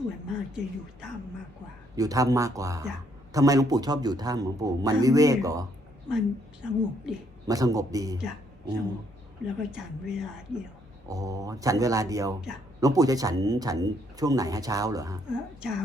ส่วนมากจะอยู่ถ้ำมากกว่า อยู่ถ้ำมากกว่าจ้ะ ทำไมหลวงปู่ชอบอยู่ถ้ำหลวงปู่ มันวิเวกเหรอ มันสงบดีมันสงบดี จ้ะอืม สงบแล้วก็ฉันเวลาเดียวอ๋อ ฉันเวลาเดียว จ้ะหลวงปู่จะฉันฉันช่วงไหนฮะเช้าเหรอฮะ เอ่อเช้า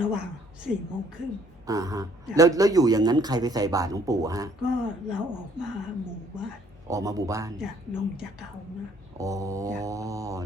ระหว่างสี่โมงครึ่ง อ่าฮะ จ้ะ แล้วแล้วอยู่อย่างนั้นใครไปใส่บาตรหลวงปู่ฮะ ก็เราออกมาหมู่บ้านออกมาหมู่บ้าน จะลงจากเขามาอ๋อจ้ะ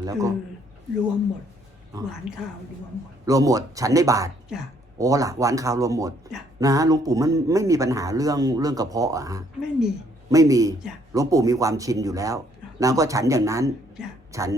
แล้วก็คือรวมหมดอ๋อ หวานข้าวรวมหมดรวมหมด ฉันในบาตรจ้ะ โอ้หละหวานข้าวรวมหมด จ้ะ นะหลวงปู่มันไม่มีปัญหาเรื่องเรื่องกระเพาะอะฮะไม่มี ไม่มีจ้ะ หลวงปู่มีความชินอยู่แล้วนะก็ฉันอย่างนั้น จ้ะ ฉัน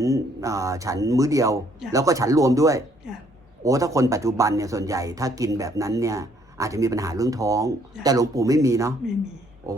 เอ่อฉันมื้อเดียว จ้ะ แล้วก็ฉันรวมด้วย จ้ะ โอ้ถ้าคนปัจจุบันเนี่ยส่วนใหญ่ถ้ากินแบบนั้นเนี่ย อาจจะมีปัญหาเรื่องท้อง จ้ะ แต่หลวงปู่ไม่มีเนาะไม่มี โอ้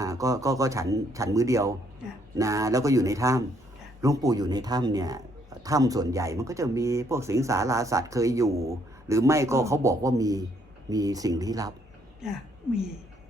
ฮะก็ก็ก็ฉันฉันมื้อเดียวจ้ะนะแล้วก็อยู่ในถ้จ้ะำหลวงปู่อยู่ในถ้ำเนี่ย ถ้ำส่วนใหญ่มันก็จะมีพวกสิงสาราสัตว์เคยอยู่ หรือไม่ก็เขาบอกว่ามีมีสิ่งลี้ลับจ้ะมี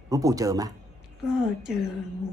หลวงปู่เจอไหมก็เจองู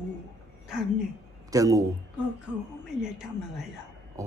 ครั้งหนึ่งเจองูก็เขาก็ไม่ได้ทำอะไรเราโอ้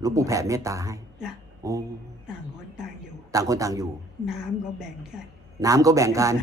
หลวงปู่แผ่เมตตาให้จ้ะโอ้ต่างคนต่างอยู่ ต่างคนต่างอยู่ น้ำก็แบ่งกันน้ำก็แบ่งกัน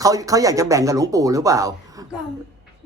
เขาเขาอยากจะแบ่งกับหลวงปู่หรือเปล่า ก็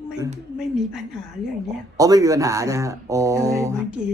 ไม่ไม่มีปัญหาเรื่องเนี้ยโอ้ไม่มีปัญหานะฮะโอ้เลยบางที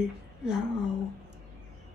เราเอา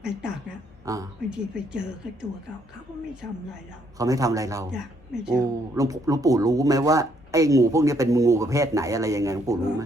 ไปตักนะอ่าบางทีไปเจอกับตัวเขาเขาก็ไม่ทำอะไรเราเขาไม่ทำอะไรเราจ้ะไม่โอ้ทำหลวงปู่หลวงปู่รู้ไหมว่าไอ้งูพวกนี้เป็นงูประเภทไหนอะไรยังไงหลวงปู่รู้ไหม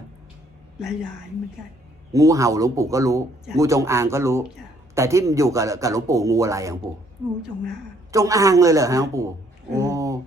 หลายๆเหมือนกัน งูเห่าหลวงปู่ก็รู้ จ้ะ งูจงอางก็รู้ จ้ะแต่ที่อยู่กับกับหลวงปู่งูอะไรอะหลวงปู่ งูจงอาง จงอางเลยเหรอฮะหลวงปู่ โอ้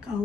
เขา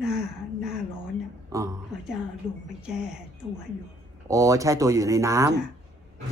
หน้าหน้าร้อนเนี่ยอ่าเขาจะลงไปแช่ตัวอยู่โอ้ใช่ตัวอยู่ในน้ำจ้ะ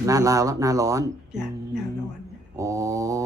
หน้าร้อนหน้าร้อนจ้ะอืมหน้าร้อนเนี่ยโอ้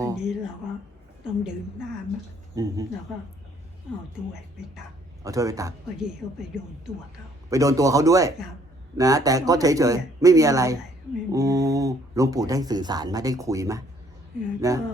อันนี้เราก็ต้องดื่มน้ำอะอืมฮึเราก็เอาถ้วยไปตักเอาถ้วยไปตัก พอดีเขาไปโดนตัวเขาไปโดนตัวเขาด้วย ครับนะ แต่ก็เฉยๆ ไม่มีอะไรไม่โอ้มีหลวงปู่ได้สื่อสารไหมาได้คุยไหมแล้นะวก็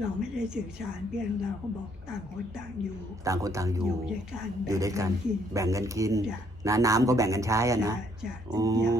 เราไม่ได้สื่อสารเพียงเราก็บอกต่างคนต่างอยู่ ต่างคนต่างอยู่ อยู่ด้วยกันอยู่ด้วยกัน แบ่งแบ่งกันกินจ้ะ นะน้ำก็แบ่งกันใช้อะนะจ้ะโอ้ทุกอย่าง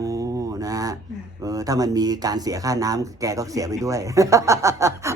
นะนะ เออถ้ามันมีการเสียค่าน้ำแกก็เสียไปด้วย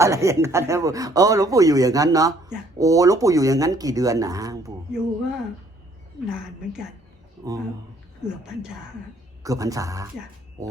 อะไรอย่างนั้นนะปู่เออหลวงปู่อยู่อย่างนั้นเนาะจ้ะ โอ้หลวงปู่อยู่อย่างนั้นกี่เดือนนะฮะหลวงปู่อยู่ก็นานเหมือนกันอ๋อเกือบพรรษาเกือบพรรษา จ้ะ โอ้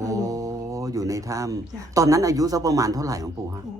อยู่ในถ้จ้ะำตอนนั้นอายุสักประมาณเท่าไหร่หลวงปู่ฮะโอ้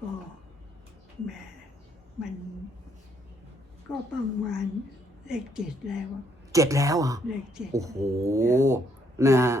ก็แหม่มัน ก็ประมาณเลขเจ็ดแล้วอะเจ็ดแล้วอะ เลขเจ็ด โอ้โห นะฮะ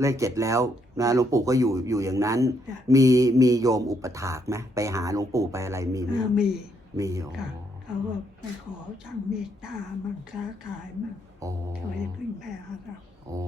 เลขเจ็ดแล้วนะหลวงปู่ก็อยู่อยู่อย่างนั้น จ้ะ มีมีโยมอุปถากไหมไปหาหลวงปู่ไปอะไรมีไหมอ่ามีมีโอ้ค่ะเขาก็ไปขอช่างเมตตามั่งค้าขายมั่งโอ้เขาจะพึ่งแพ้เราโอ้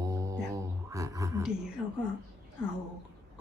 ฮะฮะบางฮะทีเขาก็เอา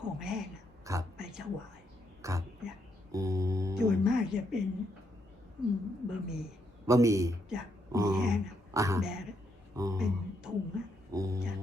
ของแห้งอะครับ ไปถวาย ครับเนี่ยอืมส่วนมากจะเป็นอืมบะหมี่ บะหมี่จะอ๋อมีแห้งอะอ่าฮะ แบกอ๋อเป็นถุงอะอ๋อจ้ะ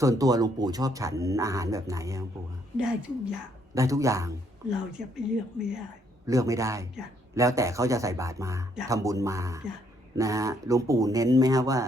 ส่วนตัวหลวงปู่ชอบฉันอาหารแบบไหนอะหลวงปู่ฮะได้ทุกอย่างได้ทุกอย่างเราจะไปเลือกไม่ได้เลือกไม่ได้ จ้ะ แล้วแต่เขาจะใส่บาตรมาจ้ะ ทำบุญมา จ้ะนะฮะหลวงปู่เน้นไหมครับว่า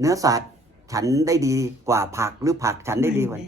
เนื้อสัตว์ฉันได้ดีกว่าผักหรือผักฉันได้ดีกว่า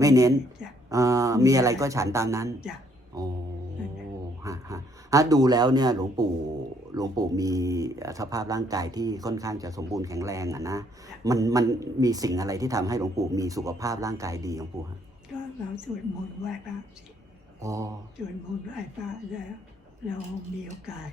ไม่เน้น จ้ะ เอ่อมีอะไรก็ฉันตามนั้นจ้ะ โอ้นั่นแหละฮะฮะฮะดูแล้วเนี่ยหลวงปู่หลวงปู่มีสภาพร่างกายที่ค่อนข้างจะสมบูรณ์แข็งแรงอะนะมันมันมีสิ่งอะไรที่ทำให้หลวงปู่มีสุขภาพร่างกายดีหลวงปู่ฮะก็เราสวดมนต์ไหว้พระสิอ๋อสวดมนต์ไหว้พระแล้ว เรามีโอกาส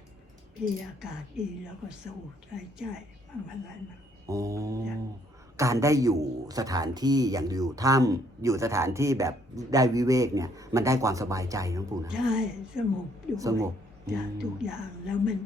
ที่อากาศดีแล้วก็สูดหายใจบ้างอะไรบ้างอ๋อจ้ะการได้อยู่สถานที่อย่างอยู่ถ้ำอยู่สถานที่แบบได้วิเวกเนี่ย มันได้ความสบายใจหลวงปู่นะใช่สงบด้วยสงบ จ้ะอืมทุกอย่างแล้วมัน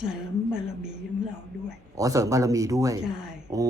เสริมบารมีของเราด้วยอ๋อเสริมบารมีด้วยใช่ โอ้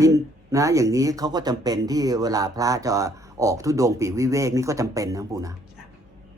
นี่นะ อย่างนี้เขาก็จำเป็นที่เวลาพระจะออกทุดงค์ปีวิเวกนี่ก็จำเป็นนะหลวงปู่นะจ้ะ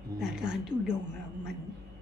อืมแต่การทุดงค์อะมัน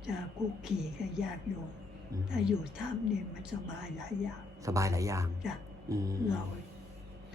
จะคุกคีกับญาติโยมอืมถ้าอยู่ถ้ำเนี่ยมันสบายหลายอย่างสบายหลายอย่างจ้ะอืมเรา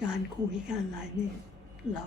การคุยกันอะไรเนี่ยเรา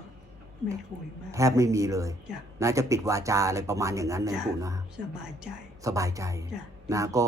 ไม่คุยมากแทบไม่มีเลยจ้ะนะจะปิดวาจาอะไรประมาณอย่างนั้นนะหลวงจ้ะปู่นะสบายใจสบายใจจ้ะนะก็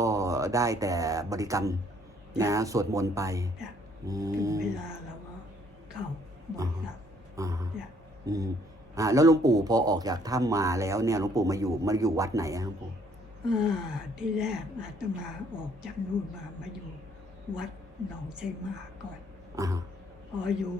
ได้แต่บริกรรมนะสวดมนต์ไปจ้ะอืถึงมเวลาเราก็เข้าบริกรรมอ่าฮะจ้ะอืมอ่าแล้วหลวงปู่พอออกจากถ้ำมาแล้วเนี่ยหลวงปู่มาอยู่มาอยู่วัดไหนอะหลวงปู่อ่าที่แรกอาตมาออกจากนู่นมามาอยู่วัดหนองไซมาก่อน อ่าฮะพออยู่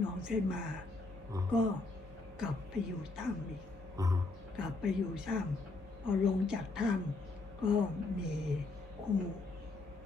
หนองไซมาอ่า ก็กลับไปอยู่ถ้ำอีกอ่าฮะกลับไปอยู่ถ้ำพอลงจากถ้ำก็มีครู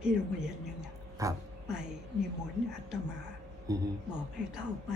ที่โรงเรียนหนึ่งอะครับไปนิมนต์อาตมาอือฮึบอกให้เข้าไป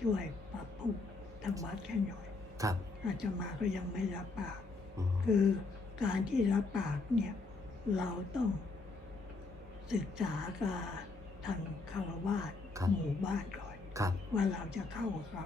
ช่วยปรับปรุงทางวัดแค่หน่อยครับอาตมาก็ยังไม่รับปากอ๋อคือการที่รับปากเนี่ยเราต้องศึกษากับทางคารวาสหมู่บ้านก่อน ครับ ว่าเราจะเข้ากับเขา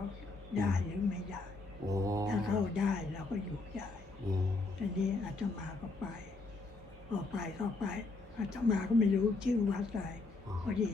ได้หรือไม่ได้โอ้ถ้าเข้าได้เราก็อยู่ได้โอ้ทีนี้อาตมาก็ไปพอไปเข้าไปอาตมาก็ไม่รู้ชื่อวัดอะไรอ๋อพอดี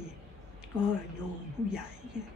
ก็โยมผู้ใหญ่เนี่ย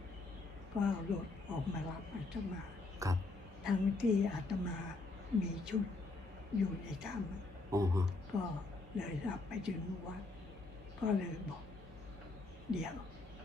ก็เอารถออกมารับอาตมาครับ ทั้งที่อาตมามีชุดอยู่ในถ้ำอ๋อฮะก็เลยรับไปถึงวัด ก็เลยบอก เดี๋ยว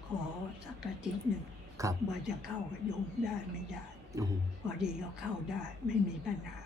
ขอสักอาทิตย์หนึ่ง ครับว่าจะเข้ากับโยมได้ไม่ได้ อือฮึพอดีก็เข้าได้ไม่มีปัญหา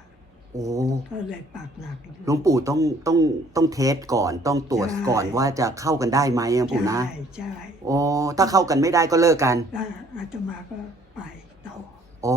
โอ้ก็เลยปักหลักอยู่ หลวงปู่ต้องต้องต้องเทสก่อนต้องตรวจใช่ ก่อนว่าจะเข้ากันได้ไหมหลวงปู่นะใช่ใช่โอ้ถ้าเข้ากันไม่ได้ก็เลิกกันถ้าอาตมาก็ไปต่อโอ้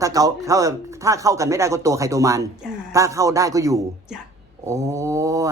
ถ้าเขาเข้าถ้าเข้ากันไม่ได้ก็ตัวใครตัวมัน ใช่ถ้าเข้าได้ก็อยู่ จะโอ้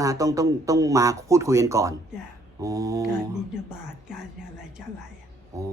ฮะต้องต้องต้องมาพูดคุยกันก่อน จะ โอ้ การบินบาตการอะไรจะอะไรอะ โอ้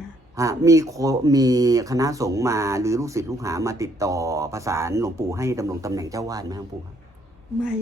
นะ ฮะมีโคมีคณะสงฆ์มาหรือลูกศิษย์ลูกหามาติดต่อประสานหลวงปู่ให้ดำรงตำแหน่งเจ้าวาดไหมหลวงปู่ครับ ไม่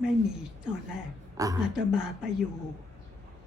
ไม่มีตอนแรกอ่าอาฮะตมาไปอยู่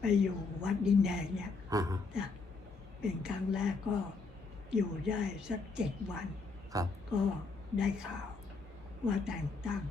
ไปอยู่วัดดินแดงเนี่ยอ่าฮะจะเป็นครั้งแรกก็อยู่ได้สักเจ็ดวัน ครับ ก็ได้ข่าวว่าแต่งตั้ง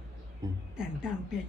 อืม แต่งตั้งเป็น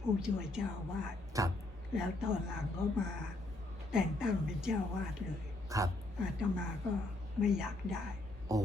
ผู้ช่วยเจ้าอาวาดครับแล้วตอนหลังก็มาแต่งตั้งเป็นเจ้าอาวาดเลย ครับ อาตมาก็ไม่อยากได้ โอ้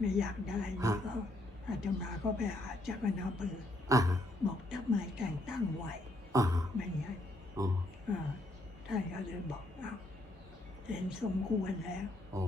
ไม่อยากได้นี่ก็อาตมาก็ไปหาเจ้าคณะอำเภออ่าฮะบอกทำไมแต่งตั้งไวอ่าฮะไม่งั้นอ๋ออ่าท่านก็เลยบอกเอาเห็นสมควรแล้ว โอ้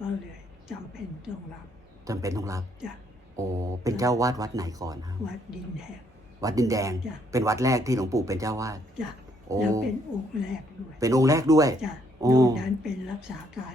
ก็เลยจำเป็นต้องรับจำเป็นต้องรับ จากโอ้ เป็นเจ้าวาดวัดไหนก่อนฮะวัดดินแดงวัดดินแดงจ้ะเป็นวัดแรกที่หลวงปู่เป็นเจ้าวาด จากโอ้ แล้วเป็นองค์แรกด้วยเป็นองค์แรกด้วย จากโอ้ นอกนั้นเป็นรักษาการ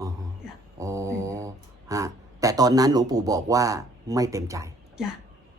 อ๋อฮะจ้ะโอ้ฮะแต่ตอนนั้นหลวงปู่บอกว่าไม่เต็มใจจ้ะ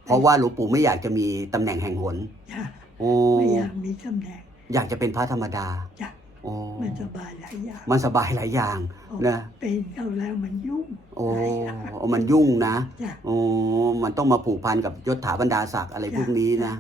เพราะว่าหลวงปู่ไม่อยากจะมีตำแหน่งแห่งหนจ้ะโอ้ไม่อยากมีตำแหน่ง อยากจะเป็นพระธรรมดาจ้ะโอ้มันสบายหลายอย่าง มันสบายหลายอย่างพอนะเป็นเข้าแล้วมันยุ่ง โอ้หลายอย่างมันยุ่งนะจ้ะโอ้มันต้องมาผูกพันกับยศถาบรรดาศักดิ์อะไรจ้ะพวกนี้นะ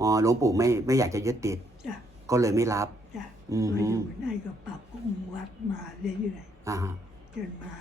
อ๋อหลวงปู่ไม่ไม่อยากจะยึดติดจ้ะก็เลยไม่รับจ้ะ อืมมาอยู่ในก็ปรับปรุงวัดมาเรื่อยอ่าฮะๆจนมา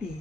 ปี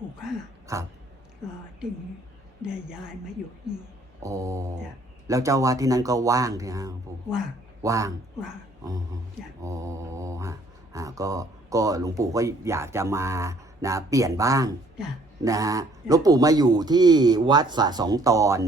หกห้าครับก็ถึงได้ย้ายมาอยู่นี่โอ้จ้ะแล้วเจ้าวาดที่นั่นก็ว่างใช่ไหมหลวงปู่ว่างว่างว่างอ๋อฮะจ้ะโอ้ฮะฮะก็ก็หลวงปู่ก็อยากจะมานะเปลี่ยนบ้างจ้ะนะฮะหลวงปู่มาอยู่ที่วัดสะสองตอน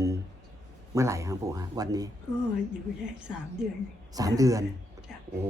เมื่อไหร่ครับหลวงปู่ฮะวันนี้ก็อยู่ได้สามเดือนสามเดือน จ้ะ โอ้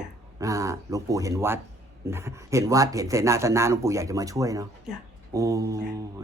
จ้ะ อ่าหลวงปู่เห็นวัด เห็นวัดเห็นเสนาสนะหลวงปู่อยากจะมาช่วยเนาะจ้ะ โอ้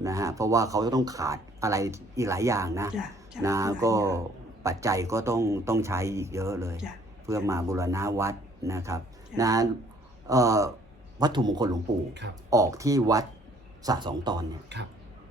นะฮะเพราะว่าเขาจะต้องขาดอะไรอีกหลายอย่างนะ จ้ะจ้นะก็ปัจจัยก็ต้องต้องใช้อีกเยอะเลย จ้ะ เพื่อมาบูรณะวัดนะครับจ้ะ นะเอ่อวัตถุมงคลหลวงปู่ครับ ออกที่วัดสะสองตอนเนี่ยครับ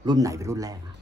รุ่นไหนเป็นรุ่นแรกอะอ่า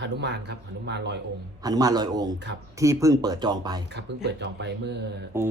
หนุมานครับหนุมานลอยองค์หนุมานลอยองค์ครับที่เพิ่งเปิดจองไปครับเพิ่งเปิดจองไปเมื่อโอ้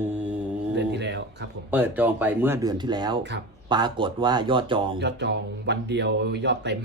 เดือนที่แล้วครับผมเปิดจองไปเมื่อเดือนที่แล้วครับปรากฏว่ายอดจอง ยอดจองวันเดียวยอดเต็ม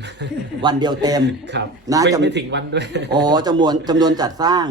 วันเดียวเต็มครับน่าไม่จะไม่ถึงวันด้วยโอ้จำนวนจำนวนจัดสร้าง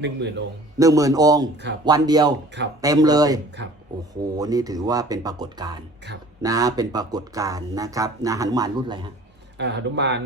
หนึ่งหมื่นองค์หนึ่งหมื่นองค์ครับวันเดียวครับเต็มเลยครับโอ้โหนี่ถือว่าเป็นปรากฏการณ์ครับนะเป็นปรากฏการณ์นะครับนะหนุมานรุ่นอะไรฮะอ่าหนุมาน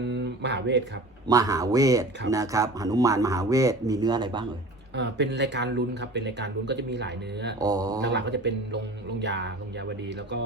มหาเวทครับ มหาเวทครับ นะครับหนุมานมหาเวทมีเนื้ออะไรบ้างเอ่ยอ่าเป็นรายการลุ้นครับ เป็นรายการลุ้นก็จะมีหลายเนื้ออ๋อหลักๆก็จะเป็นลงลงยาลงยาวดี แล้วก็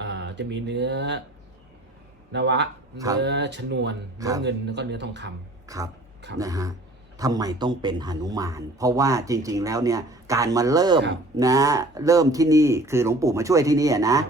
อ่าจะมีเนื้อนวะครับเนื้อชนวนครัเนื้อบเงินแล้วก็เนื้อทองคำครับ ครับ นะฮะทำไมต้องเป็นหนุมาน เพราะว่าจริง ๆ แล้วเนี่ยการมาเริ่มครับนะเริ่มที่นี่คือหลวงปู่มาช่วยที่นี่อะนะครับ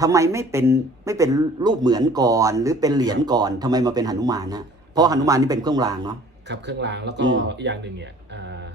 ทำไมไม่เป็นไม่เป็นรูปเหมือนก่อน หรือเป็นเหรียญก่อนทำไมมาเป็นหนุมานนะเพ ราะหนุมานนี่เป็นเครื่องรางเนาะ ครับเครื่องรางแล้วก็อืม อีกอย่างหนึ่งเนี่ยอ่า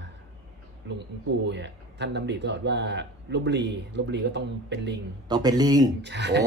หลวงปู่เนี่ยท่านดำริตลอดว่าลบบุรีลบบุรีก็ต้องเป็นลิง ต้องเป็นลิง ใช่ โอ้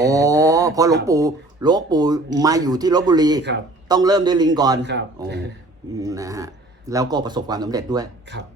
เพราะหลวงปู่หลวงปู่มาอยู่ที่ลบบุรี ครับต้องเริ่มด้วยลิงก่อนครับโอ้อืมนะฮะ แล้วก็ประสบความสำเร็จด้วยครับ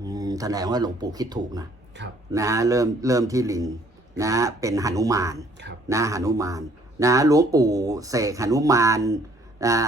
อืมแสดงว่าหลวงปู่คิดถูกนะ ครับนะเริ่มเริ่มที่ลิงนะเป็นหนุมานครับ นะหนุมานนะหลวงปู่เสกหนุมานนะ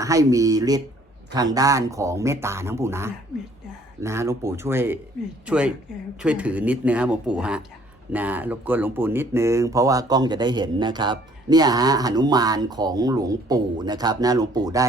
ให้มีฤทธิ์ทางด้านของเมตตานะหลวงปู่นะจ้ะเมตตานะหลวงปู่ช่วยเมตตาช่วยแก้วช่วยถือนิดนึงครับหลวงปู่ฮะจ้ะนะรบกวนหลวงปู่นิดนึง เพราะว่ากล้องจะได้เห็นนะครับ เนี่ยฮะหนุมานของหลวงปู่นะครับนะหลวงปู่ได้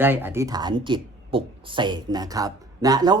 ได้อธิษฐานจิตปลุกเสกนะครับนะแล้ว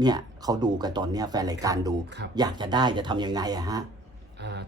เนี่ยเขาดูกันตอนเนี้ยแฟนรายการดูครับอยากจะได้จะทำยังไงอะฮะอ่า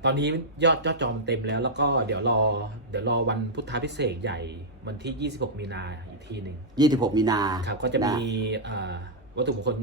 ตอนนี้ยอดยอดจองเต็มแล้ว แล้วก็เดี๋ยวรอ เดี๋ยวรอวันพุทธาพิเศษกใหญ่วันที่ 26 มีนาอีกทีหนึ่ง26 มีนาครับก็จะมีอ่าวัตถุมงคล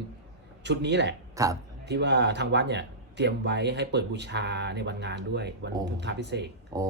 ชุดนี้แหละครับ ที่ว่าทางวัดเนี่ยเตรียมไว้ให้เปิดบูชาในวันงานด้วยวันโอ้พุทธาพิเศษกโอ้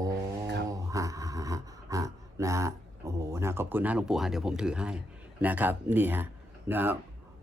ครับฮะฮะฮะฮะฮะนะฮะโอ้โหนะขอบคุณนะหลวงปู่ฮะเดี๋ยวผมถือให้นะครับ นี่ฮะนะ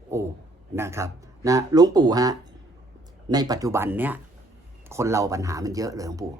โอ้นะครับนะหลวงปู่ฮะในปัจจุบันเนี้ย คนเราปัญหามันเยอะเลยหลวงปู่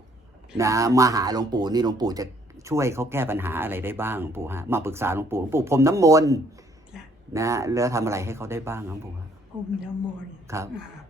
นะมาหาหลวงปู่นี่หลวงปู่จะช่วยเขาแก้ปัญหาอะไรได้บ้างหลวงปู่ฮะมาปรึกษาหลวงปู่หลวงปู่พรมน้ำมนต์จ้ะนะแล้วทำอะไรให้เขาได้บ้างหลวงปู่ฮะอมน้ำมนต์ครับอาบ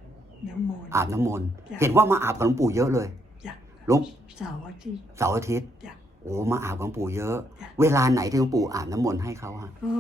น้ำมนต์อาบน้ำมนต์จ้ะเห็นว่ามาอาบกับหลวงปู่เยอะเลยจ้ะหลวงเสาร์อาทิตย์เสาร์อาทิตย์จ้ะโอ้มาอาบกับหลวงปู่เยอะจ้ะเวลาไหนที่หลวงปู่อาบน้ำมนต์ให้เขาฮะก็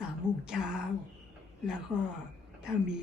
สามโมงเช้า แล้วก็ถ้ามี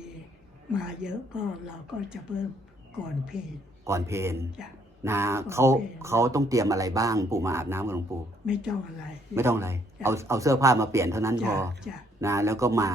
มาเยอะก็เราก็จะเพิ่ม ก่อนเพลงก่อนเพนจ้ะ นะเขาเขาต้องเตรียมอะไรบ้างปู่มาอาบน้ำกับหลวงปู่ไม่ต้องอะไร ไม่ต้องอะไรเอาเอาเสื้อผ้ามาเปลี่ยนเท่านั้นพจ้ะอจ้ะนะแล้วก็มา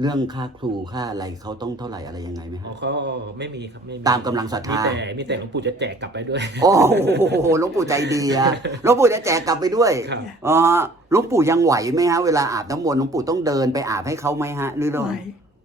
เรื่องค่าครูค่าอะไรเขาต้องเท่าไหร่อะไรยังไงไหมอ๋อฮะก็ไม่มีครับไม่มีตามกำลังศรัทธามี แต่มีแต่หลวงปู่จะแจกกลับไปด้วย โอ้โหหลวงปู่ใจดีอะหลวงปู่จะแจกกลับไปด้วยครับ อ๋อหลวงปู่ยังไหวไหมฮะเวลาอาบน้ำมนต์หลวงปู่ต้องเดินไปอาบให้เขาไหมฮะหรือเราไหว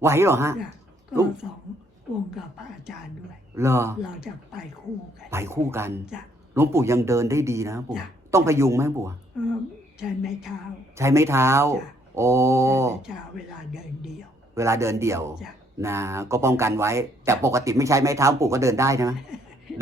ไหวเหรอฮะ จ้ะลูก็กสององค์กับพระอาจารย์ด้วย เหรอเราจะไปคู่กันไปคู่กันจ้ะหลวงปู่ยังเดินได้ดีนะปู่จ้ะ ต้องพยุงไหมปู่เออใช้ไม้เท้า ใช้ไม้เท้า จ้ะ โอ้ใช้ไม้เท้าเวลาเดินเดียวเวลาเดินเดี่ยวจ้ะนะก็ป้องกันไว้ แต่ปกติไม่ใช้ไม้เท้าปู่ก็เดินได้ใช่ไหม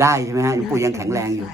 ได้ใช่ไหมฮะหลวงปู่ยังแข็งแรงอยู่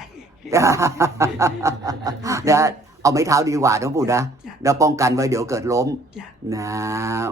นะเอาไม้เท้าดีกว่าหลวงปู่นะจ้ะแล้วป้องกันไว้เดี๋ยวเกิดล้ม จ้ะนะ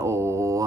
โอ้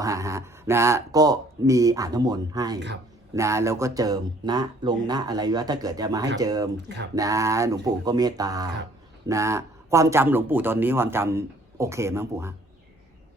ฮะฮะนะ ก็มีอาบน้ำมนต์ให้ครับ นะแล้วก็เจิมนะลงนะอะไรวะถ้าเกิดจะมาให้เจิมครับนะหลวงปู่ก็เมตตาครับนะความจำหลวงปู่ตอนนี้ความจำโอเคไหมหลวงปู่ฮะ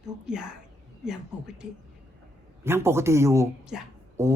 ทุกอย่างอย่างปกติ ยังปกติอยู่จ้ะโอ้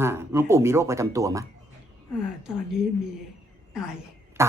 ฮะหลวงปู่มีโรคประจำตัวไหมอ่าตอนนี้มีไตไต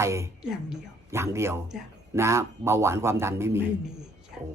อย่างเดียว อย่างเดียวจ้ะนะเบาหวานความดันไม่มีไม่มีจ้ะโอ้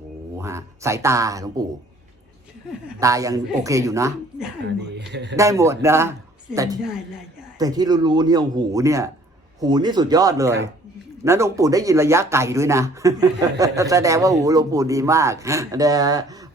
ฮะสายตาหลวงปู่ ตายังโอเคอยู่นะ ได้อันหมดนี้ได้หมดนะ เส้นแต่ได้รายได้แต่ที่รู้ๆเนี่ยหูเนี่ย หูนี่สุดยอดเลย นะหลวงปู่ได้ยินระยะไกลด้วยนะ แสดงว่าหูหลวงปู่ดีมากนะ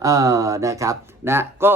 เออนะครับนะก็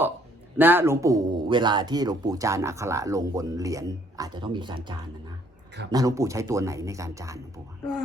นะหลวงปู่เวลาที่หลวงปู่จานอักขระลงบนเหรียญอาจจะต้องมีการจานนะนะครับ นะหลวงปู่ใช้ตัวไหนในการจานหลวงปู่ก็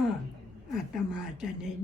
อาตมาจะเน้น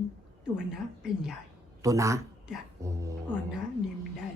ตัวนะเป็นใหญ่ตัวนะ จ้ะโอ้ก็นะนิ่มได้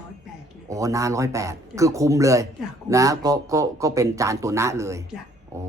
ร้อยแปดเลย โอ้นาร้อยแปดคือคุมเลย จ้ะนะก็ก็ก็เป็นจานตัวนะเลย จ้ะ โอ้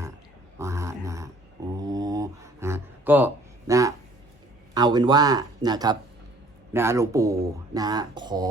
ฮะอ่าฮะนะฮะโอ้ฮะก็นะ เอาเป็นว่านะครับนะหลวงปู่นะ ขอ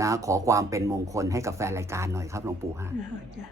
นะ ขอความเป็นมงคลให้กับแฟนรายการหน่อยครับหลวงปู่ฮะนะจ้ะ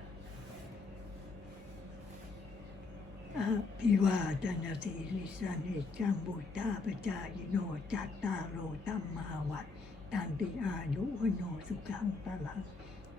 อภิวาทนาสีลิสานิจังบุตาปจายโนจัตตาโรตัมมาวัดตันติอายุวโนสุขังตลัง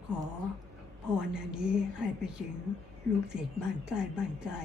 ขอพรอันนี้ให้ไปถึงลูกศิษย์บ้านใกล้บ้านไกล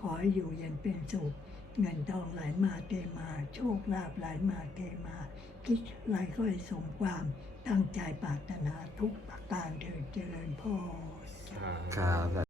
ขอให้อยู่เย็นเป็นสุข เงินทองไหลมาเทมา โชคลาภไหลมาเทมา คิดไรก็ให้สมความตั้งใจปรารถนาทุกประการเถิดเจริญพรครับ